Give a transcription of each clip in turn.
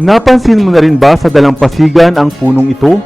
Napansin mo na rin ba sa dalampasigan ang punong ito?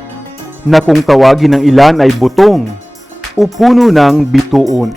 Na kung tawagin ng ilan ay butong o puno ng bituon.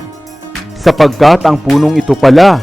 Sapagkat ang punong ito pala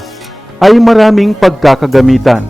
ay maraming pagkakagamitan.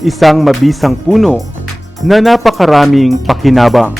Isang mabisang puno na napakaraming pakinabang.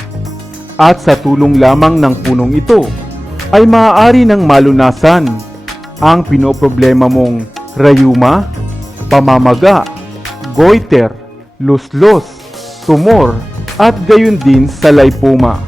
At sa tulong lamang ng punong ito ay maaari ng malunasan ang pinoproblema mong rayuma, pamamaga, goiter, luslos, tumor, at gayon din sa lipoma.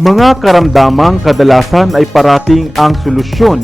Mga karamdamang kadalasan ay parating ang solusyon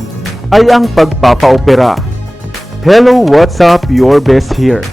ay ang pagpapaopera. Hello, what's up? Your best here.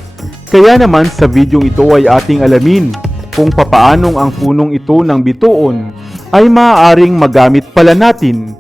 Kaya naman sa videong ito ay ating alamin kung papaanong ang punong ito ng bituon ay maaaring magamit pala natin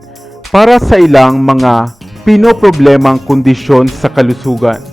para sa ilang mga pinoproblemang kondisyon sa kalusugan.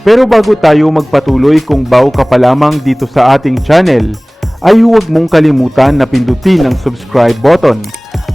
Pero bago tayo magpatuloy kung bago ka pa lamang dito sa ating channel, ay huwag mong kalimutan na pindutin ang subscribe button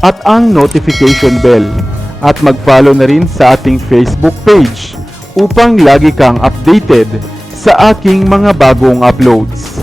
at ang notification bell at mag-follow na rin sa ating Facebook page upang lagi kang updated sa aking mga bagong uploads.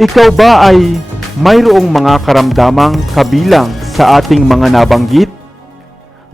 Ikaw ba ay mayroong mga karamdamang kabilang sa ating mga nabanggit?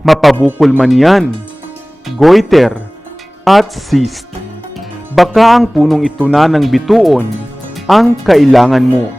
Mapabukol man yan, goiter, at cyst. Baka ang punong ito na ng bituon ang kailangan mo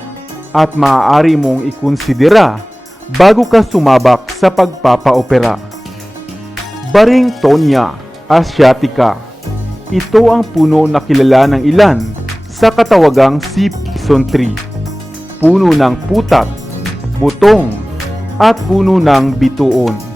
at maaari mong ikonsidera bago ka sumabak sa pagpapaopera. Baring Tonya asiatica. Ito ang puno na kilala ng ilan sa katawagang Sipson tree. Puno ng putat, butong, at puno ng bituon.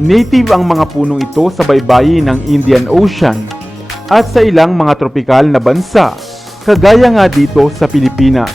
Native ang mga punong ito sa baybayin ng Indian Ocean at sa ilang mga tropikal na bansa, kagaya nga dito sa Pilipinas.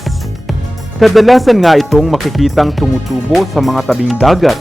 Kadalasan nga itong makikitang tumutubo sa mga tabing dagat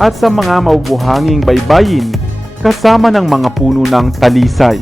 at sa mga maubuhanging baybayin kasama ng mga puno ng talisay.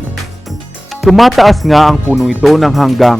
Tumataas nga ang puno ito ng hanggang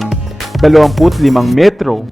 25 metro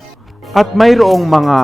at mayroong mga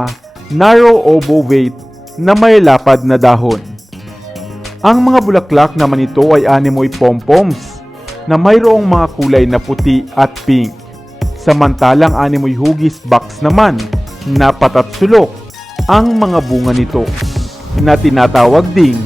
narrow ovovate na may lapad na dahon. Ang mga bulaklak naman ito ay animoy pompoms na mayroong mga kulay na puti at pink. Samantalang animoy hugis box naman na patatsulok ang mga bunga nito na tinatawag ding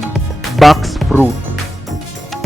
box fruit.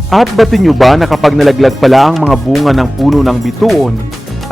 At batin nyo ba na kapag nalaglag pala ang mga bunga ng puno ng bituon,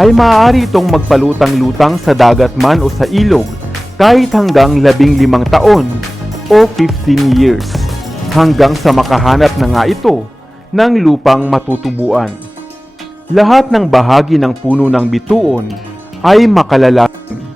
ay maaari itong magpalutang-lutang sa dagat man o sa ilog kahit hanggang labing limang taon o 15 years hanggang sa makahanap na nga ito ng lupang matutubuan. Lahat ng bahagi ng puno ng bituon ay makalalaking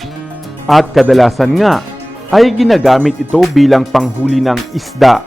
at kadalasan nga ay ginagamit ito bilang panghuli ng isda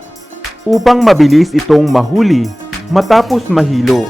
upang mabilis itong mahuli matapos mahilo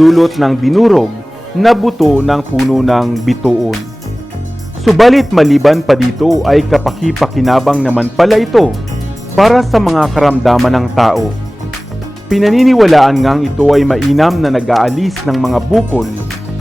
dulot ng dinurog na buto ng puno ng bituon. Subalit maliban pa dito ay kapaki-pakinabang naman pala ito para sa mga karamdaman ng tao. Pinaniniwalaan ngang ito ay mainam na nag-aalis ng mga bukol,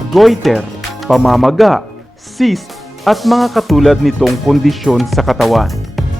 goiter, pamamaga, cyst at mga katulad nitong kondisyon sa katawan.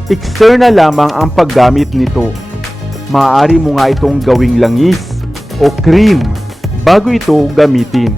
External lamang ang paggamit nito. Maaari mo nga itong gawing langis o cream bago ito gamitin.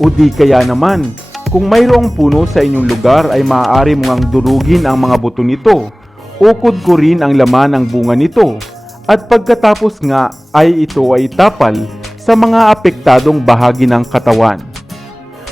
O di kaya naman, kung mayroong puno sa inyong lugar ay maaari mo ngang durugin ang mga buto nito o kudkurin ang laman ng bunga nito at pagkatapos nga ay ito ay tapal sa mga apektadong bahagi ng katawan.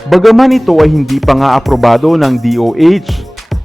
Bagaman ito ay hindi pa nga aprobado ng DOH,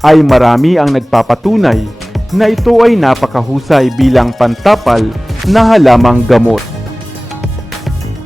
ay marami ang nagpapatunay na ito ay napakahusay bilang pantapal na halamang gamot.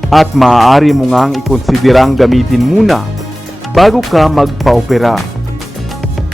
At maaari mo ngang ikonsiderang gamitin muna bago ka magpa-opera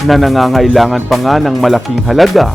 na nangangailangan pa nga ng malaking halaga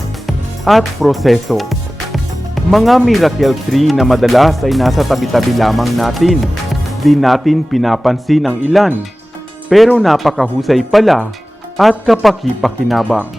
at proseso. Mga miracle tree na madalas ay nasa tabi-tabi lamang natin. Di natin pinapansin ang ilan. Pero napakahusay pala at kapaki-pakinabang.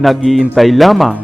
Nagiintay lamang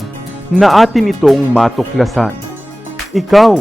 na atin itong matuklasan. Ikaw,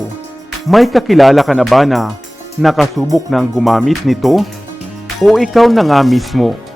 may kakilala ka na ba na nakasubok ng gumamit nito? O ikaw na nga mismo?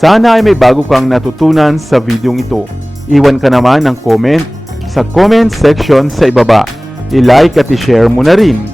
Sana ay may bago kang natutunan sa videong ito. Iwan ka naman ng comment sa comment section sa ibaba. I-like at i-share mo na rin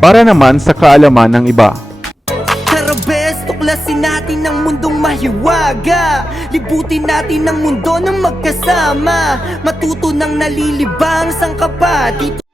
para naman sa kaalaman ng iba. Tara bes, tuklasin natin ang mundong mahiwaga Libutin natin ang mundo ng magkasama Matuto ng nalilibang sangkapa Dito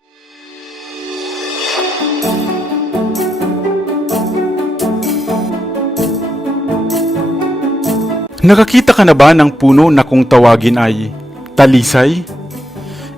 Nakakita ka na ba ng puno na kung tawagin ay talisay?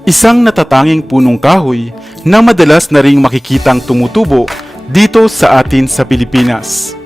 Isang natatanging punong kahoy na madalas na ring makikitang tumutubo dito sa atin sa Pilipinas.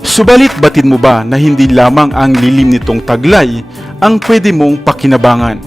Subalit batid mo ba na hindi lamang ang lilim nitong taglay ang pwede mong pakinabangan,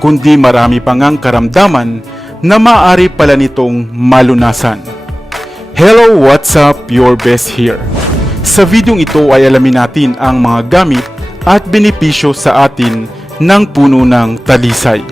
kundi marami pang ang karamdaman na maaari pala nitong malunasan. Hello, what's up? Your best here. Sa videong ito ay alamin natin ang mga gamit at benepisyo sa atin ng puno ng talisay.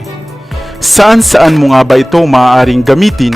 Saan saan mo nga ba ito maaaring gamitin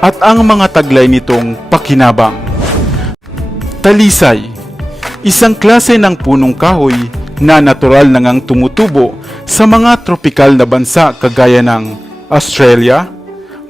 at ang mga taglay nitong pakinabang. Talisay, isang klase ng punong kahoy na natural na ngang tumutubo sa mga tropikal na bansa kagaya ng Australia,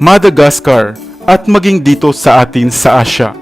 Madagascar at maging dito sa atin sa Asia.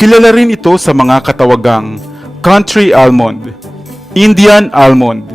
Kilala rin ito sa mga katawagang country almond, Indian almond,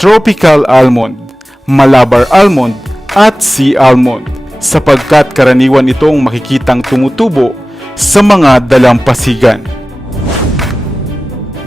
tropical almond, Malabar almond at sea almond sapagkat karaniwan itong makikitang tumutubo sa mga dalampasigan.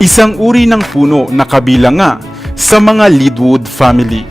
Isang uri ng puno na kabilang nga sa mga leadwood family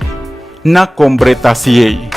na Combretaceae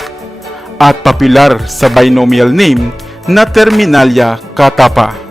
at popular sa binomial name na Terminalia catapa.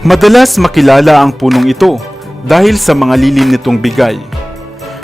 Madalas makilala ang punong ito dahil sa mga lilim nitong bigay.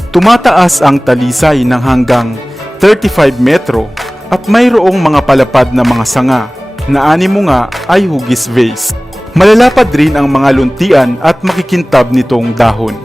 Tumataas ang talisay ng hanggang 35 metro at mayroong mga palapad na mga sanga na animo nga ay hugis vase. Malalapad rin ang mga luntian at makikintab nitong dahon.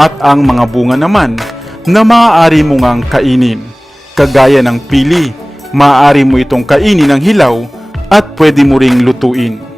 At ang mga bunga naman na maaari mo ngang kainin. Kagaya ng pili, maaari mo itong kainin ng hilaw at pwede mo ring lutuin.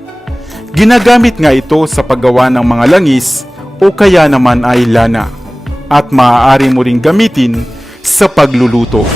Ginagamit nga ito sa paggawa ng mga langis o kaya naman ay lana at maaari mo ring gamitin sa pagluluto.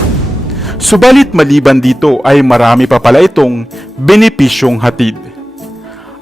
Subalit maliban dito ay marami pa pala itong benepisyong hatid.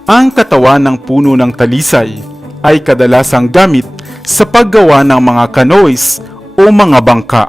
Ang katawan ng puno ng talisay ay kadalasang gamit sa paggawa ng mga canoes o mga bangka.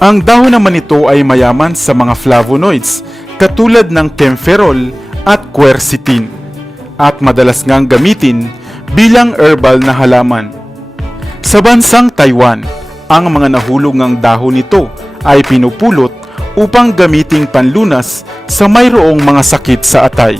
Ang dahon naman nito ay mayaman sa mga flavonoids katulad ng camphorol at quercetin at madalas ngang gamitin bilang herbal na halaman. Sa bansang Taiwan, ang mga nahulog ng dahon nito ay pinupulot upang gamiting panlunas sa mayroong mga sakit sa atay.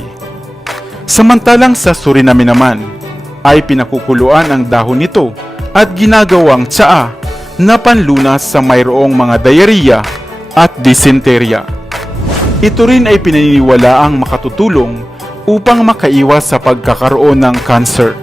Samantalang sa Suriname naman, ay pinakukuluan ang dahon nito at ginagawang tsaa na panlunas sa mayroong mga diarrhea at dysenteria. Ito rin ay pinaniniwalaang makatutulong upang makaiwas sa pagkakaroon ng cancer.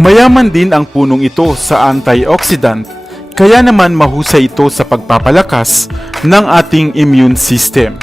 Mayaman din ang punong ito sa antioxidant, kaya naman mahusay ito sa pagpapalakas ng ating immune system.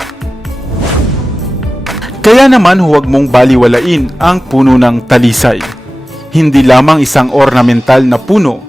Kaya naman huwag mong baliwalain ang puno ng talisay. Hindi lamang isang ornamental na puno,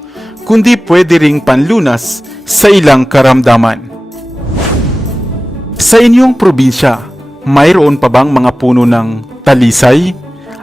kundi pwede ring panlunas sa ilang karamdaman. Sa inyong probinsya, mayroon pa bang mga puno ng talisay?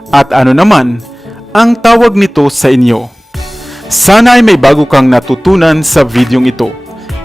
At ano naman ang tawag nito sa inyo? Sana ay may bago kang natutunan sa videong ito.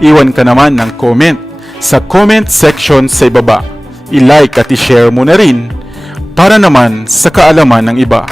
Iwan ka naman ng comment sa comment section sa ibaba. I-like at i-share mo na rin para naman sa kaalaman ng iba.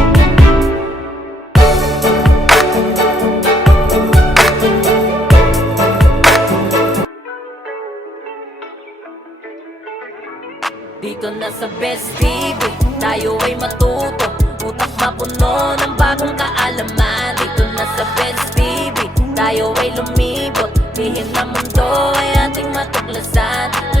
Dito na sa Best TV, tayo ay matuto. Utak mapuno ng bagong kaalaman. Dito na sa Best TV, tayo ay lumibot. Lihim na mundo ay ating matuklasan